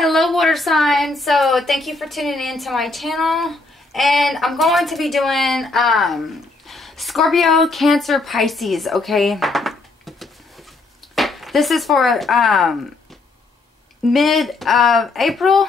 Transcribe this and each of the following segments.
Hello water signs. So thank you for tuning in to my channel. And I'm going to be doing um, Scorpio, Cancer, Pisces, okay? This is for um, mid of April.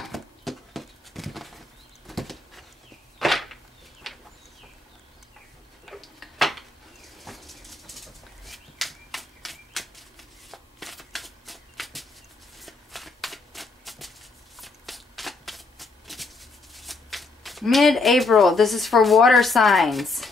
Mid-April. This is for water signs.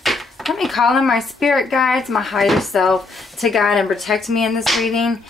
Let me call in my spirit guides, my higher self, to guide and protect me in this reading.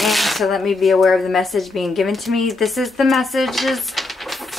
And to let me be aware of the message being given to me. This is the messages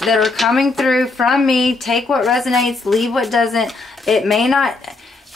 that are coming through from me. Take what resonates, leave what doesn't. It may not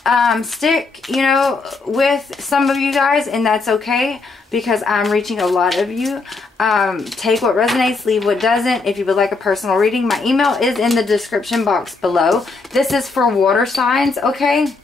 um, stick, you know, with some of you guys, and that's okay because I'm reaching a lot of you. Um, take what resonates, leave what doesn't. If you would like a personal reading, my email is in the description box below. This is for water signs, okay?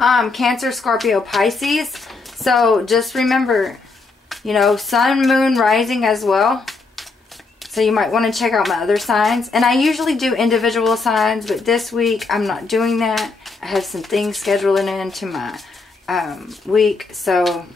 Um, Cancer, Scorpio, Pisces. So just remember, you know, sun, moon, rising as well. So you might want to check out my other signs. And I usually do individual signs, but this week I'm not doing that. I have some things scheduling into my um, week. So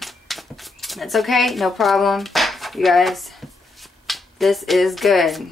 that's okay. No problem. You guys, this is good.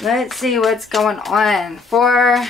Let's see what's going on for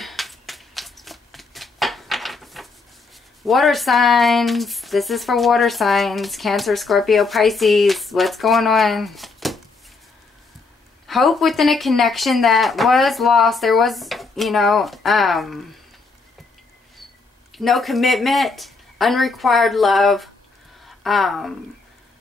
Water signs. This is for water signs. Cancer, Scorpio, Pisces. What's going on? Hope within a connection that was lost. There was, you know, um, no commitment, unrequired love. Um,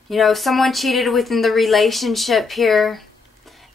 you know, someone cheated within the relationship here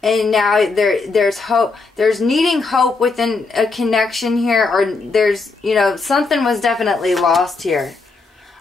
and now there there's hope. There's needing hope within a connection here or there's you know something was definitely lost here.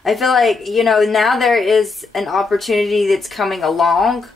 I feel like you know now there is an opportunity that's coming along.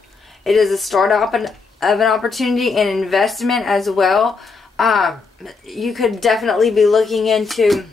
It is a start up of an opportunity and investment as well. Um, you could definitely be looking into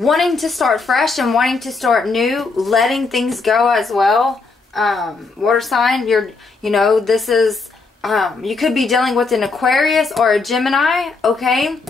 wanting to start fresh and wanting to start new letting things go as well um, water sign, you're, you know, this is, um, you could be dealing with an Aquarius or a Gemini, okay?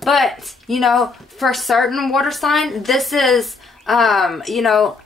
But, you know, for certain water sign, this is, um, you know,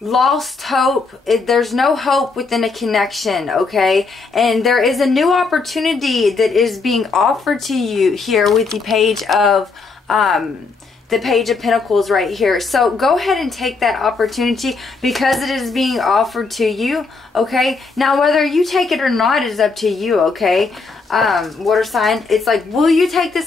lost hope. It, there's no hope within a connection, okay? And there is a new opportunity that is being offered to you here with the page of, um, the page of pentacles right here. So go ahead and take that opportunity because it is being offered to you okay? Now whether you take it or not is up to you okay? Um, water sign it's like will you take this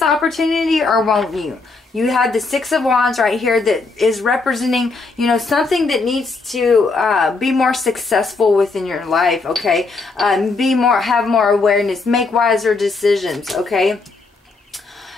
opportunity or won't you? You have the six of wands right here that is representing you know something that needs to uh, be more successful within your life okay? Um, be more have more awareness make wiser decisions okay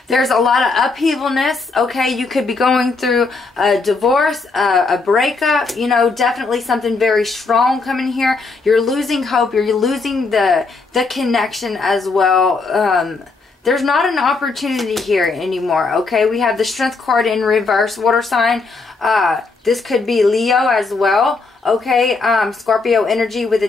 there's a lot of upheavalness, okay? You could be going through a divorce, uh, a breakup, you know, definitely something very strong coming here. You're losing hope. You're losing the, the connection as well. Um, there's not an opportunity here anymore, okay? We have the Strength card in reverse, water sign. Uh, this could be Leo as well, okay? Um, Scorpio energy with the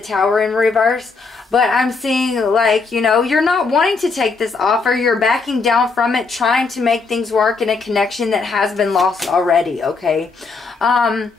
tower in reverse. But I'm seeing like, you know, you're not wanting to take this offer. You're backing down from it, trying to make things work in a connection that has been lost already, okay? Um,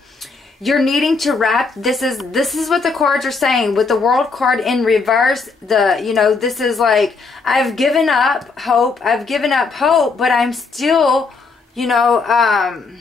you're needing to wrap this is this is what the cards are saying with the world card in reverse the you know this is like i've given up hope i've given up hope but i'm still you know um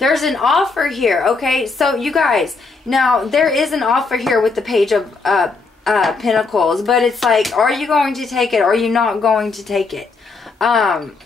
there's an offer here, okay? So you guys, now there is an offer here with the page of uh, uh, Pentacles, but it's like, are you going to take it? Or are you not going to take it? Um,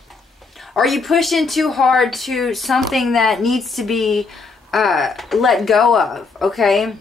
are you pushing too hard to something that needs to be uh, let go of, okay?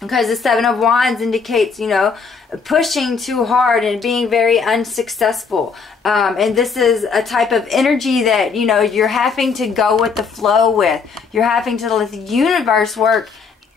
Because the Seven of Wands indicates, you know, pushing too hard and being very unsuccessful. Um, and this is a type of energy that, you know, you're having to go with the flow with. You're having to let the universe work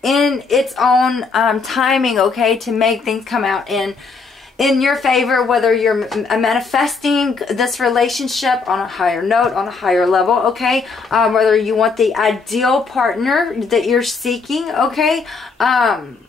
in its own um, timing, okay, to make things come out in in your favor, whether you're manifesting this relationship on a higher note, on a higher level, okay? Um, whether you want the ideal partner that you're seeking, okay? Um,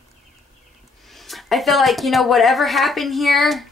I feel like, you know, whatever happened here,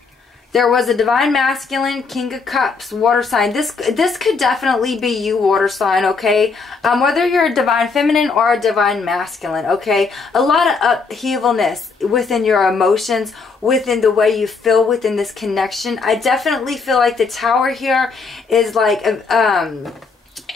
there was a divine masculine, king of cups, water sign. This this could definitely be you, water sign, okay? Um, whether you're a divine feminine or a divine masculine, okay? A lot of upheavalness within your emotions, within the way you feel within this connection. I definitely feel like the tower here is like, um,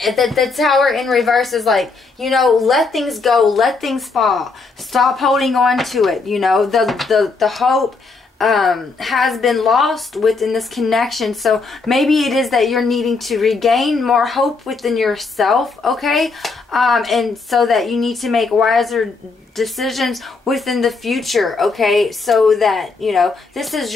the, the tower in reverse is like you know let things go let things fall stop holding on to it you know the the the hope um, has been lost within this connection. So maybe it is that you're needing to regain more hope within yourself, okay? Um, and so that you need to make wiser decisions within the future, okay? So that, you know, this is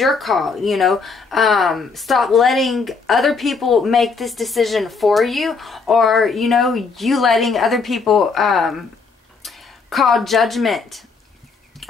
your call, you know. Um, stop letting other people make this decision for you or, you know, you letting other people um, call judgment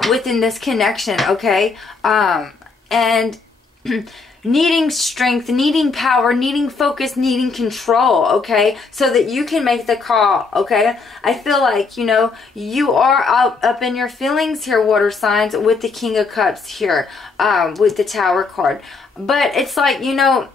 within this connection, okay? Um, and needing strength, needing power, needing focus, needing control, okay? So that you can make the call, okay? I feel like, you know, you are up, up in your feelings here, water signs, with the King of Cups here, um, with the Tower card. But it's like, you know,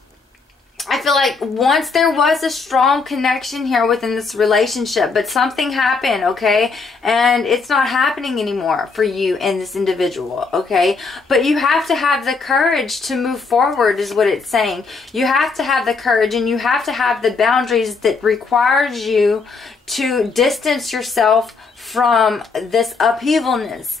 I feel like once there was a strong connection here within this relationship, but something happened, okay? And it's not happening anymore for you and this individual, okay? But you have to have the courage to move forward is what it's saying. You have to have the courage and you have to have the boundaries that requires you to distance yourself from this upheavalness,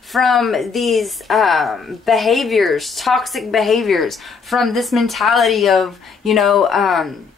from these um, behaviors, toxic behaviors, from this mentality of, you know, um,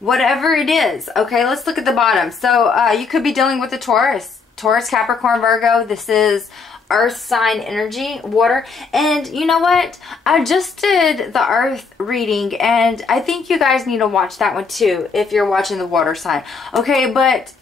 whatever it is. Okay, let's look at the bottom. So uh, you could be dealing with a Taurus, Taurus, Capricorn, Virgo. This is earth sign energy water and you know what i just did the earth reading and i think you guys need to watch that one too if you're watching the water sign okay but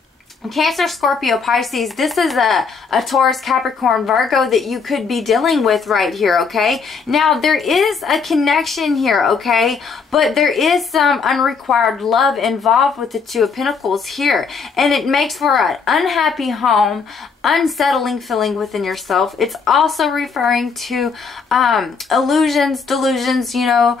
Cancer, Scorpio, Pisces, this is a, a Taurus, Capricorn, Virgo that you could be dealing with right here, okay? Now, there is a connection here, okay? But there is some unrequired love involved with the Two of Pentacles here. And it makes for an unhappy home, unsettling feeling within yourself. It's also referring to um, illusions, delusions, you know,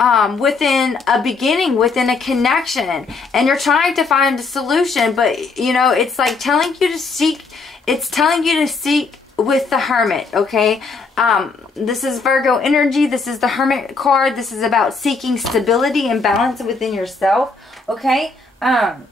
um, within a beginning, within a connection. And you're trying to find a solution, but, you know, it's like telling you to seek, it's telling you to seek with the hermit okay um this is virgo energy this is the hermit card this is about seeking stability and balance within yourself okay um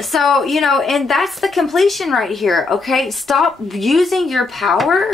so, you know, and that's the completion right here, okay? Stop using your power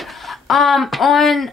um, on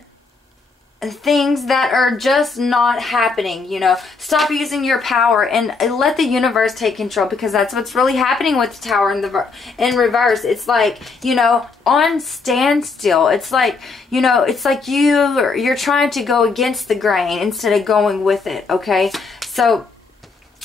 things that are just not happening, you know. Stop using your power and let the universe take control because that's what's really happening with the tower in the in reverse. It's like, you know, on standstill. It's like, you know, it's like you you're trying to go against the grain instead of going with it, okay? So,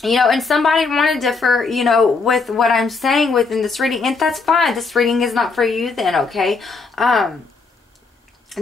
you know, and somebody want to differ, you know, with what I'm saying within this reading, and that's fine. This reading is not for you then, okay? Um,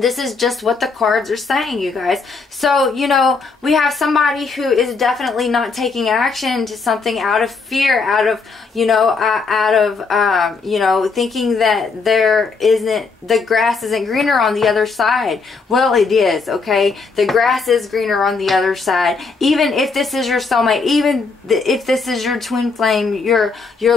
this is just what the cards are saying, you guys. So, you know, we have somebody who is definitely not taking action to something out of fear, out of, you know, uh, out of, um, you know, thinking that there isn't, the grass isn't greener on the other side. Well, it is, okay? The grass is greener on the other side. Even if this is your soulmate, even if this is your twin flame, your, your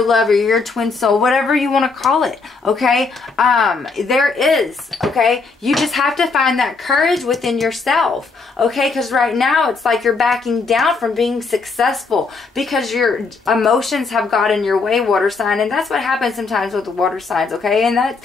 lover, your twin soul, whatever you want to call it, okay? Um, there is, okay? You just have to find that courage within yourself, okay? Because right now it's like you're backing down from being successful because your emotions have gotten your way, water sign. And that's what happens sometimes with the water signs, okay? And that's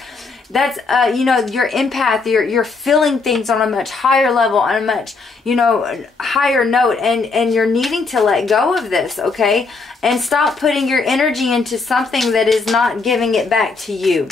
that's uh, you know your empath you're you're feeling things on a much higher level on a much you know higher note and and you're needing to let go of this okay and stop putting your energy into something that is not giving it back to you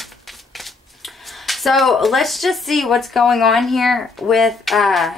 so let's just see what's going on here with, uh,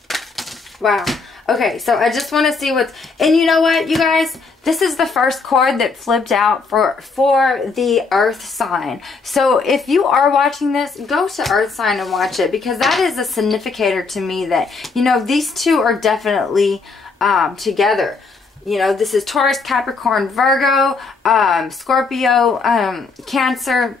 wow. Okay, so I just want to see what's, and you know what, you guys? This is the first card that flipped out for, for the earth sign. So if you are watching this, go to earth sign and watch it because that is a significator to me that, you know, these two are definitely um, together. You know, this is Taurus, Capricorn, Virgo, um, Scorpio, um, Cancer,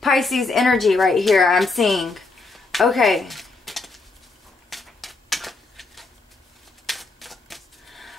Pisces energy right here I'm seeing. Okay.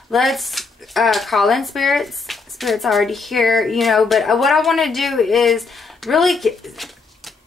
Let's uh, call in spirits. Spirit's already here, you know, but uh, what I want to do is really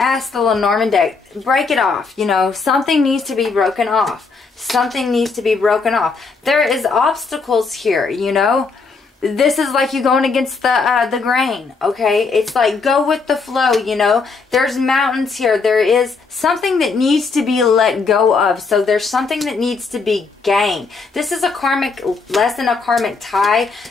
ask the Lenormand deck, break it off, you know, something needs to be broken off. Something needs to be broken off. There is obstacles here, you know, this is like you going against the uh, the grain okay? It's like go with the flow you know? There's mountains here. There is something that needs to be let go of. So there's something that needs to be gained. This is a karmic lesson a karmic tie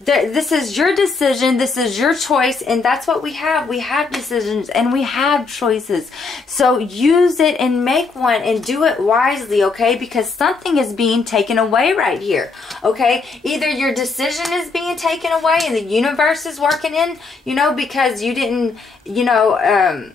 this is your decision this is your choice and that's what we have. We have decisions and we have choices. So use it and make one and do it wisely okay? Because something is being taken away right here okay? Either your decision is being taken away and the universe is working in you know because you didn't you know um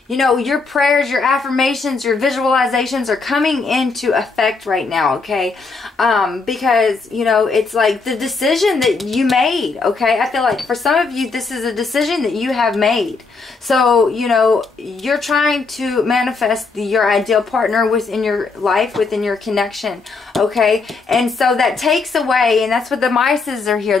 you know, your prayers, your affirmations, your visualizations are coming into effect right now, okay? Um, because, you know, it's like the decision that you made, okay? I feel like for some of you, this is a decision that you have made. So, you know, you're trying to manifest the, your ideal partner within your life, within your connection, okay? And so that takes away, and that's what the mices are here.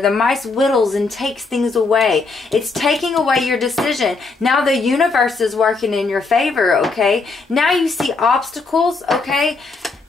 The mice whittles and takes things away. It's taking away your decision. Now the universe is working in your favor, okay? Now you see obstacles, okay?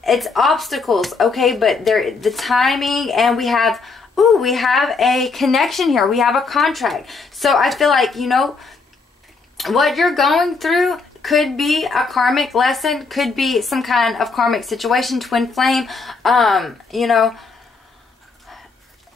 It's obstacles, okay? But there, the timing and we have, ooh, we have a connection here. We have a contract. So I feel like, you know, what you're going through could be a karmic lesson, could be some kind of karmic situation, twin flame, um, you know,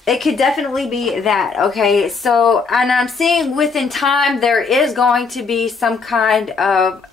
it could definitely be that okay? So and i'm seeing within time there is going to be some kind of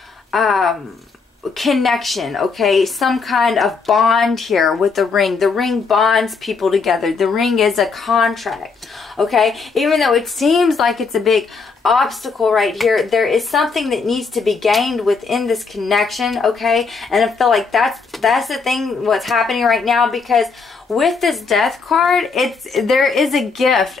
um connection okay? Some kind of bond here with the ring. The ring bonds people together. The ring is a contract okay? Even though it seems like it's a big obstacle right here there is something that needs to be gained within this connection okay and i feel like that's that's the thing what's happening right now because with this death card, it's there is a gift,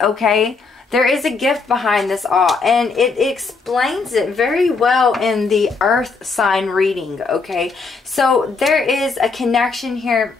okay? There is a gift behind this all, and it explains it very well in the earth sign reading, okay? So there is a connection here.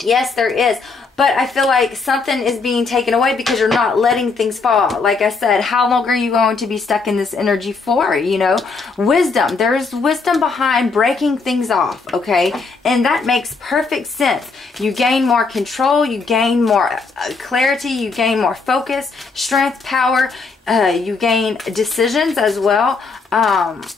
Yes, there is. But I feel like something is being taken away because you're not letting things fall. Like I said, how long are you going to be stuck in this energy for? You know, wisdom. There's wisdom behind breaking things off, okay? And that makes perfect sense. You gain more control, you gain more uh, clarity, you gain more focus, strength, power, uh, you gain decisions as well. Um,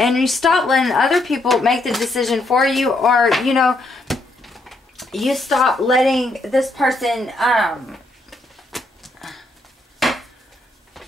and you stop letting other people make the decision for you or, you know, you stop letting this person um,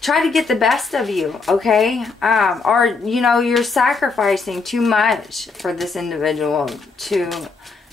try to get the best of you, okay? Um, or, you know, you're sacrificing too much for this individual to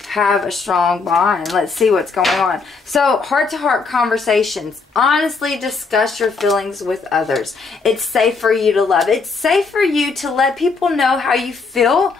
have a strong bond. Let's see what's going on. So, heart-to-heart -heart conversations. Honestly discuss your feelings with others. It's safe for you to love. It's safe for you to let people know how you feel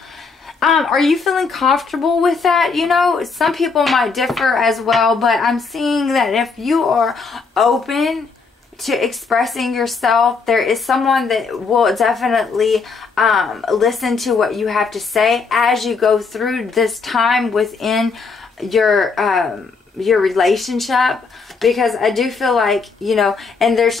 um, are you feeling comfortable with that? You know, some people might differ as well, but I'm seeing that if you are open to expressing yourself, there is someone that will definitely um, listen to what you have to say as you go through this time within your um, your relationship because I do feel like, you know, and there's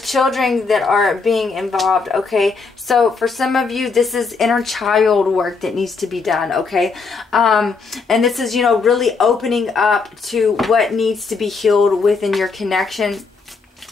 children that are being involved, okay? So for some of you, this is inner child work that needs to be done, okay? Um, and this is, you know, really opening up to what needs to be healed within your connection,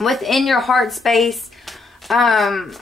within your heart space. Um,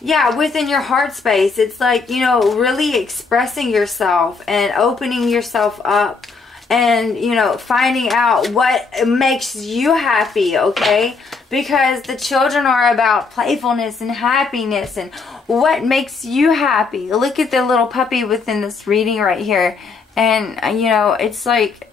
yeah, within your heart space. It's like, you know, really expressing yourself and opening yourself up and you know finding out what makes you happy okay? Because the children are about playfulness and happiness and what makes you happy. Look at the little puppy within this reading right here. And uh, you know it's like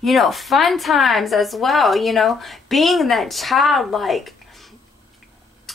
you know fun times as well you know? Being that childlike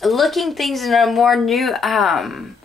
looking things in a more new um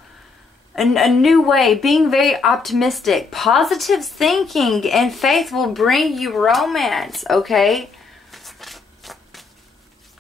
a, a new way, being very optimistic, positive thinking, and faith will bring you romance, okay?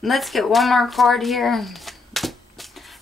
Let's get one more card here.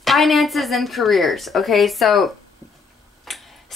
Finances and careers, okay? So,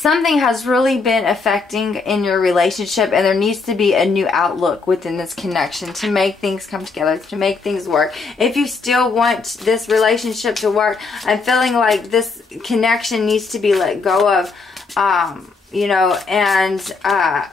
something has really been affecting in your relationship and there needs to be a new outlook within this connection to make things come together to make things work. If you still want this relationship to work i'm feeling like this connection needs to be let go of um, you know and uh,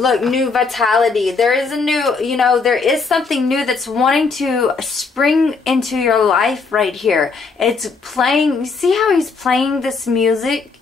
look new vitality. There is a new you know there is something new that's wanting to spring into your life right here. It's playing you see how he's playing this music?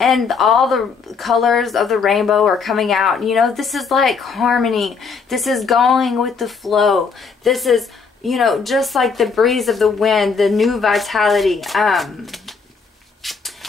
And all the colors of the rainbow are coming out. You know this is like harmony. This is going with the flow. This is you know just like the breeze of the wind the new vitality. Um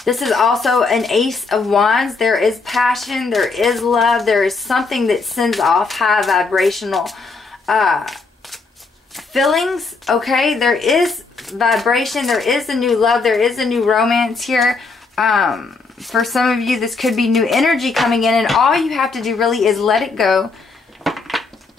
this is also an Ace of Wands. There is passion. There is love. There is something that sends off high vibrational uh, feelings. Okay, there is vibration. There is a new love. There is a new romance here. Um, for some of you, this could be new energy coming in. And all you have to do really is let it go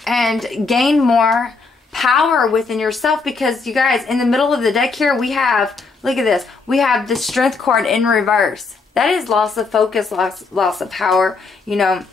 and gain more power within yourself. Because you guys, in the middle of the deck here, we have Look at this. We have the strength card in reverse. That is loss of focus, loss, loss of power, you know,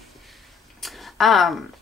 um,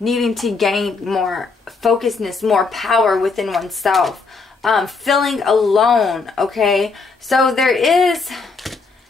needing to gain more focusedness, more power within oneself. Um, feeling alone, okay? So there is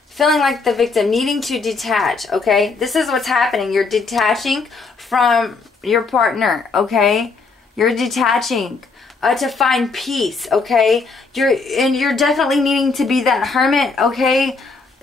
feeling like the victim, needing to detach, okay? This is what's happening. You're detaching from your partner, okay? You're detaching uh, to find peace, okay? You're and you're definitely needing to be that hermit, okay?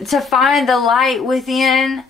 To find the light within,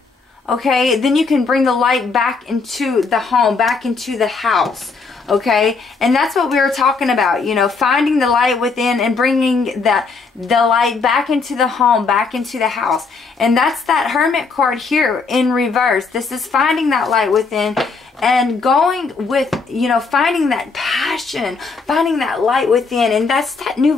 okay? Then you can bring the light back into the home, back into the house, okay? And that's what we were talking about, you know, finding the light within and bringing that the light back into the home, back into the house. And that's that hermit card here in reverse. This is finding that light within and going with, you know, finding that passion, finding that light within. And that's that new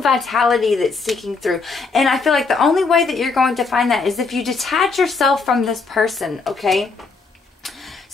vitality that's seeking through. And I feel like the only way that you're going to find that is if you detach yourself from this person, okay?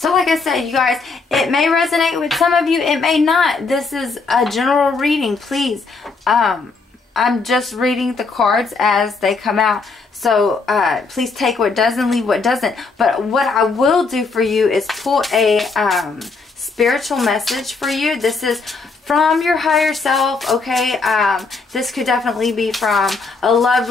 So like I said, you guys, it may resonate with some of you, it may not. This is a general reading, please. Um, I'm just reading the cards as they come out. So uh, please take what does and leave what doesn't. But what I will do for you is pull a um, spiritual message for you. This is from your higher self, okay? Um, this could definitely be from a loved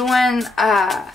one. Uh,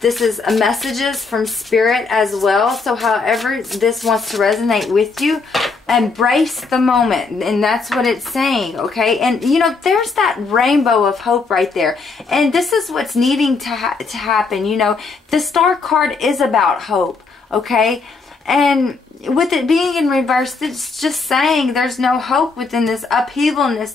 this is a messages from spirit as well. So however this wants to resonate with you, embrace the moment. And that's what it's saying okay? And you know there's that rainbow of hope right there. And this is what's needing to, ha to happen you know? The star card is about hope okay and with it being in reverse, it's just saying there's no hope within this upheavalness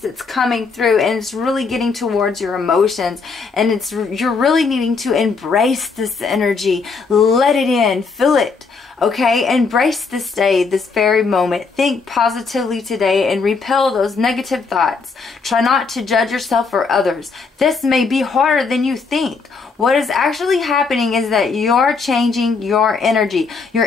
that's coming through and it's really getting towards your emotions. And it's you're really needing to embrace this energy, let it in, feel it, Okay, embrace this day, this very moment. Think positively today and repel those negative thoughts. Try not to judge yourself or others. This may be harder than you think. What is actually happening is that you're changing your energy. Your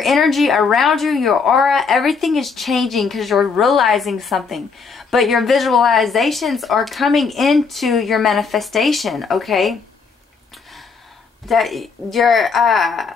energy around you, your aura, everything is changing because you're realizing something. But your visualizations are coming into your manifestation, okay? That you're, uh,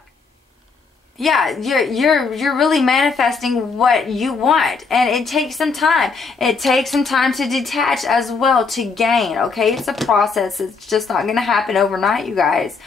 yeah you're you're you're really manifesting what you want and it takes some time. It takes some time to detach as well to gain okay? It's a process. It's just not gonna happen overnight you guys.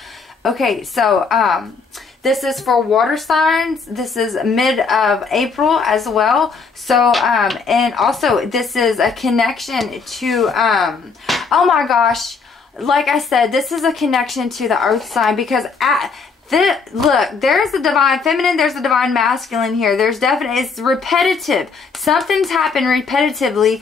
Okay so um this is for water signs. This is mid of april as well. So um and also this is a connection to um oh my gosh. Like I said, this is a connection to the earth sign because at The, look, there's the divine feminine, there's the divine masculine here. There's definitely, it's repetitive. Something's happened repetitively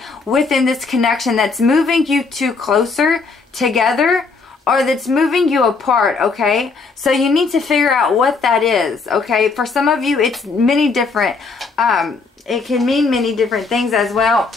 within this connection that's moving you two closer together or that's moving you apart, okay? So you need to figure out what that is, okay? For some of you, it's many different, um, it can mean many different things as well.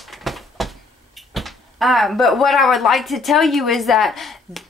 Um, but what I would like to tell you is that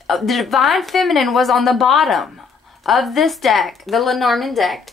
the Divine Feminine was on the bottom of this deck, the Lenormand deck,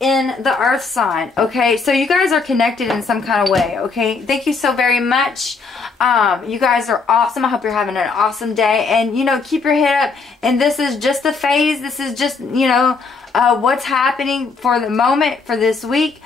in the earth sign, okay? So you guys are connected in some kind of way, okay? Thank you so very much. Um, you guys are awesome. I hope you're having an awesome day. And, you know, keep your head up. And this is just a phase. This is just, you know, uh, what's happening for the moment, for this week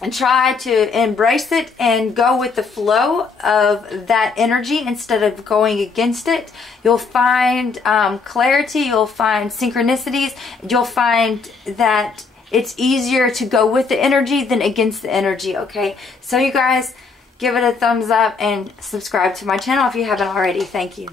and try to embrace it and go with the flow of that energy instead of going against it. You'll find um, clarity, you'll find synchronicities, you'll find that it's easier to go with the energy than against the energy, okay? So you guys, give it a thumbs up and subscribe to my channel if you haven't already. Thank you.